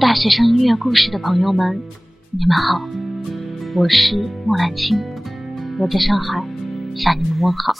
大学生音乐故事的朋友们，你们好，我是木兰青，我在上海向你们问好。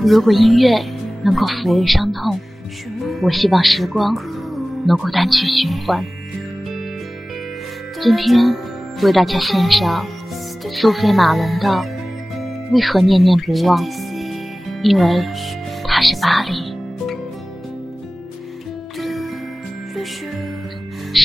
如果音乐能够抚慰伤痛，我希望时光能够单曲循环。今天为大家献上苏菲玛龙的《为何念念不忘》，因为它是巴黎。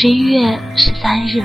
十一月十三日，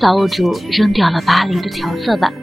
造物主扔掉了巴黎的调色板，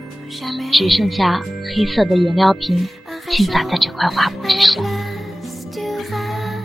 只剩下黑色的颜料瓶倾洒在这块画布之上。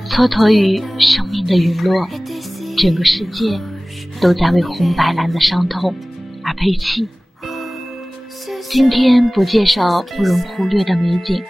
蹉跎于生命的陨落，整个世界都在为红白蓝的伤痛而悲泣。今天不介绍不容忽略的美景，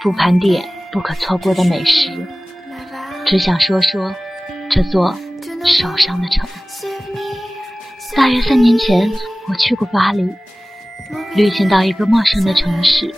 不盘点不可错过的美食，只想说说这座。受伤的城。大约三年前，我去过巴黎。旅行到一个陌生的城市，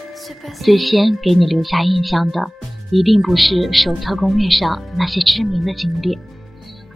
最先给你留下印象的，一定不是手册攻略上那些知名的景点，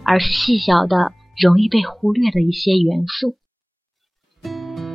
而是细小的、容易被忽略的一些元素。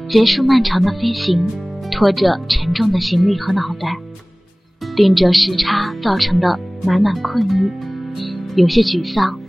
结束漫长的飞行，拖着沉重的行李和脑袋，顶着时差造成的满满困意，有些沮丧。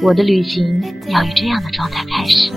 我的旅行要以这样的状态开始，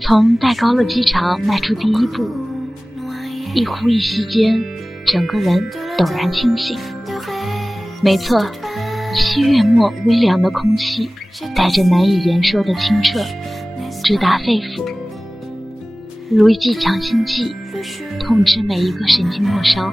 从戴高乐机场迈出第一步，一呼一吸间，整个人陡然清醒。没错，七月末微凉的空气带着难以言说的清澈，直达肺腑，如一剂强心剂，痛治每一个神经末梢。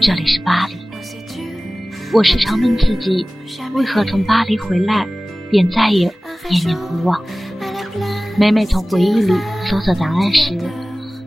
这里是巴黎。我时常问自己，为何从巴黎回来，便再也念念不忘？每每从回忆里搜索答案时，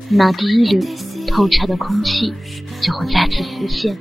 那第一缕透彻的空气就会再次浮现，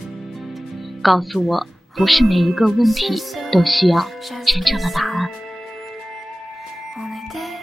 告诉我，不是每一个问题都需要真正的答案。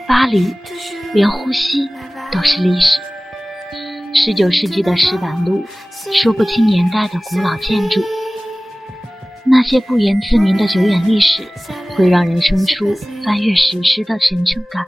巴黎，连呼吸都是历史。十九世纪的石板路，说不清年代的古老建筑。那些不言自明的久远历史，会让人生出翻阅史诗的神圣感。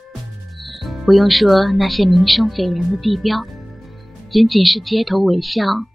不用说那些名声斐然的地标，仅仅是街头尾巷、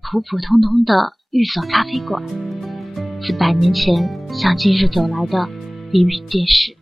普普通通的寓所咖啡馆，自百年前向今日走来的比比皆是。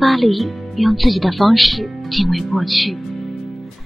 巴黎用自己的方式敬畏过去，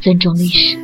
尊重历史。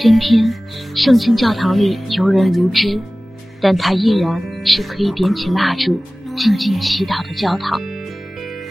今天，圣心教堂里游人如织。但它依然是可以点起蜡烛、静静祈祷的教堂，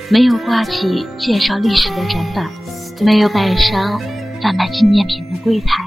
没有挂起介绍历史的展板，没有摆上贩卖纪念品的柜台。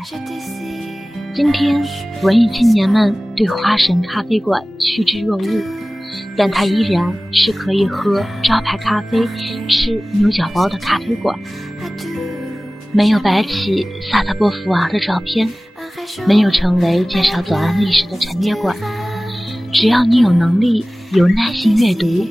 今天，文艺青年们对花神咖啡馆趋之若鹜，但它依然是可以喝招牌咖啡、吃牛角包的咖啡馆。没有摆起萨特波伏娃的照片。没有成为介绍左岸历史的陈列馆，只要你有能力、有耐心阅读，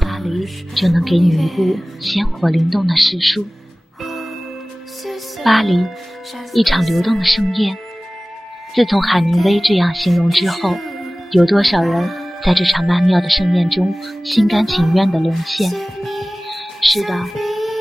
巴黎就能给你一部鲜活灵动的史书。巴黎，一场流动的盛宴。自从海明威这样形容之后，有多少人在这场曼妙的盛宴中心甘情愿地沦陷？是的，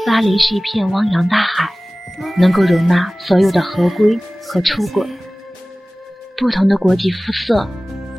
巴黎是一片汪洋大海，能够容纳所有的合规和出轨。不同的国籍肤色，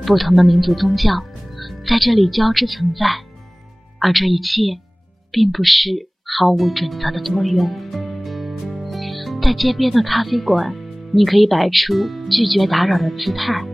不同的民族宗教，在这里交织存在，而这一切，并不是毫无准则的多元。在街边的咖啡馆，你可以摆出拒绝打扰的姿态，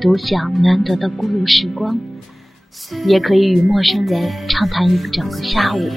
独享难得的孤独时光；也可以与陌生人畅谈一整个下午，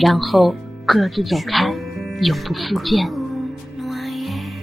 然后各自走开，永不复见。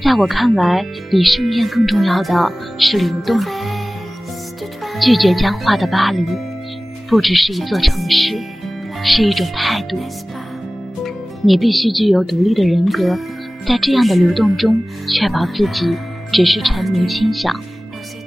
在我看来，比盛宴更重要的是流动。拒绝僵化的巴黎，不只是一座城市，是一种态度。你必须具有独立的人格，在这样的流动中，确保自己只是沉迷轻响，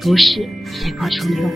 不是随波逐流。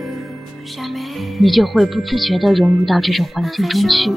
你就会不自觉地融入到这种环境中去，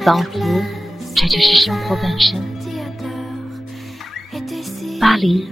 仿佛这就是生活本身。巴黎，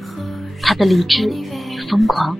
它的理智与疯狂，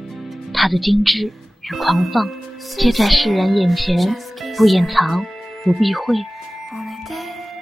它的精致与狂放，皆在世人眼前，不掩藏，不避讳。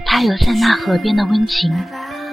它有塞纳河边的温情，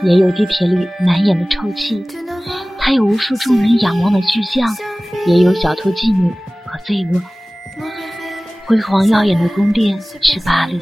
也有地铁里难掩的臭气。它有无数众人仰望的巨匠，也有小偷妓女和罪恶。辉煌耀眼的宫殿是巴黎，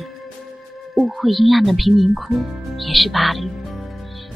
污秽阴暗的贫民窟也是巴黎。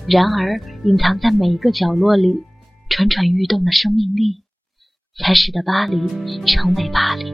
然而，隐藏在每一个角落里、蠢蠢欲动的生命力，才使得巴黎成为巴黎。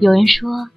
有人说。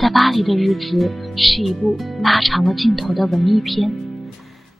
在巴黎的日子是一部拉长了镜头的文艺片。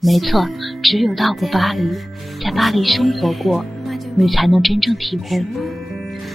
没错，只有到过巴黎，在巴黎生活过，你才能真正体会。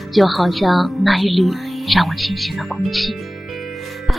就好像那一缕让我清醒的空气。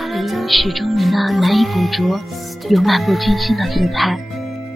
巴黎始终以那难以捕捉又漫不经心的姿态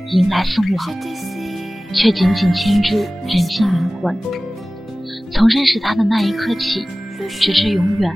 迎来送往，却紧紧牵住人心灵魂。从认识他的那一刻起，直至永远。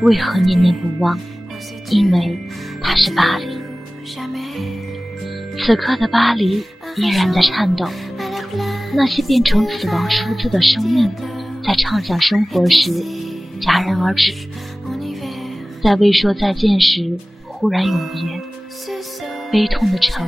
为何念念不忘？因为他是巴黎。此刻的巴黎依然在颤抖。那些变成死亡数字的生命，在畅想生活时戛然而止，在未说再见时忽然永别。悲痛的城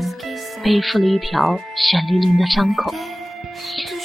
背负了一条血淋淋的伤口，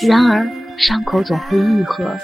然而伤口总会愈合，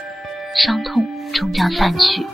伤痛终将散去。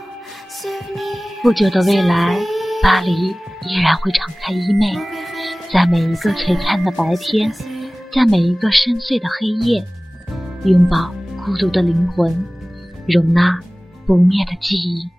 不久的未来，巴黎依然会敞开衣袂，在每一个璀璨的白天，在每一个深邃的黑夜，拥抱孤独的灵魂，容纳不灭的记忆。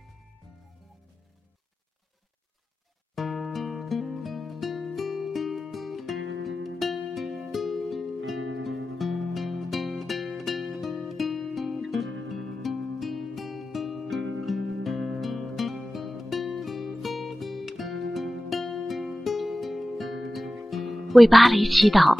为巴黎祈祷，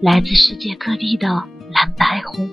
来自世界各地的蓝白红。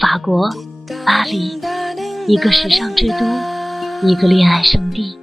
法国巴黎，一个时尚之都，一个恋爱圣地。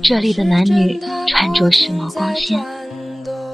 这里的男女穿着时髦光鲜，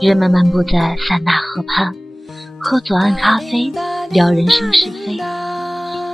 人们漫步在塞纳河畔，喝左岸咖啡，聊人生是非。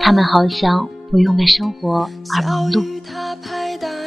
他们好像不用为生活而忙碌。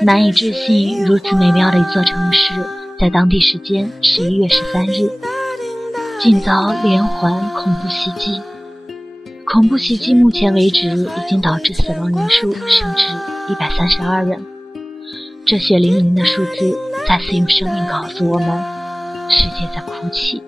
难以置信，如此美妙的一座城市，在当地时间十一月十三日，竟遭连环恐怖袭击。恐怖袭击目前为止已经导致死亡人数升至一百三十二人。这血淋淋的数字再次用生命告诉我们：世界在哭泣。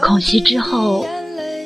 恐袭之后，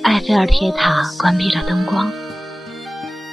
埃菲尔铁塔关闭了灯光，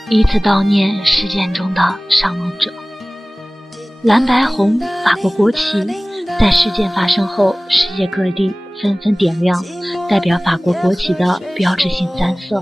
以此悼念事件中的伤亡者。蓝白红法国国旗在事件发生后，世界各地纷纷点亮代表法国国旗的标志性三色，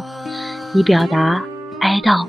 以表达哀悼，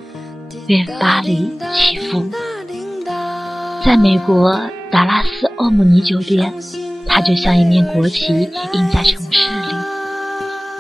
为巴黎祈福。在美国达拉斯奥姆尼酒店，它就像一面国旗印在城市里。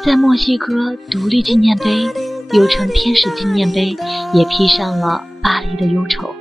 在墨西哥独立纪念碑，又称天使纪念碑，也披上了巴黎的忧愁。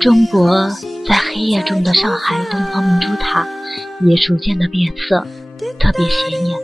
中国在黑夜中的上海东方明珠塔也逐渐的变色，特别显眼。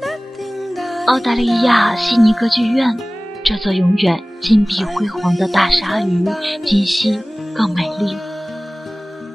澳大利亚悉尼歌剧院这座永远金碧辉煌的大鲨鱼，今夕更美丽。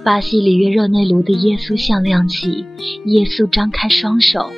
巴西里约热内卢的耶稣像亮起，耶稣张开双手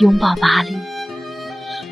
拥抱巴黎。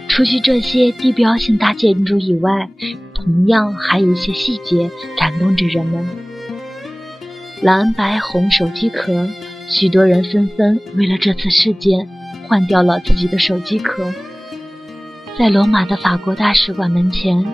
除去这些地标性大建筑以外，同样还有一些细节感动着人们。蓝白红手机壳，许多人纷纷为了这次事件换掉了自己的手机壳。在罗马的法国大使馆门前，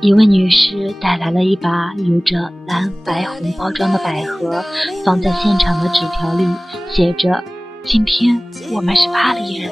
一位女士带来了一把有着蓝白红包装的百合，放在现场的纸条里写着：“今天我们是巴黎人，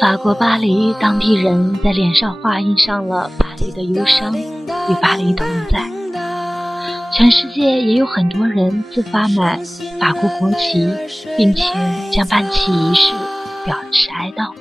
法国巴黎当地人在脸上画印上了巴黎的忧伤，与巴黎同在。”全世界也有很多人自发买法国国旗，并且将办旗仪式表示哀悼。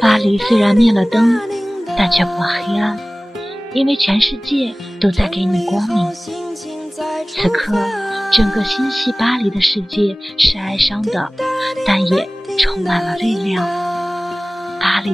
巴黎虽然灭了灯，但却不黑暗，因为全世界都在给你光明。此刻，整个心系巴黎的世界是哀伤的，但也充满了力量。巴黎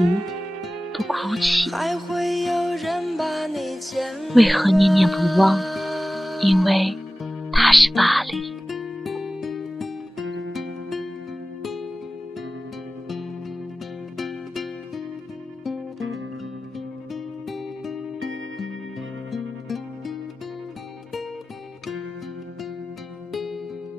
不哭泣？为何念念不忘？因为它是巴黎。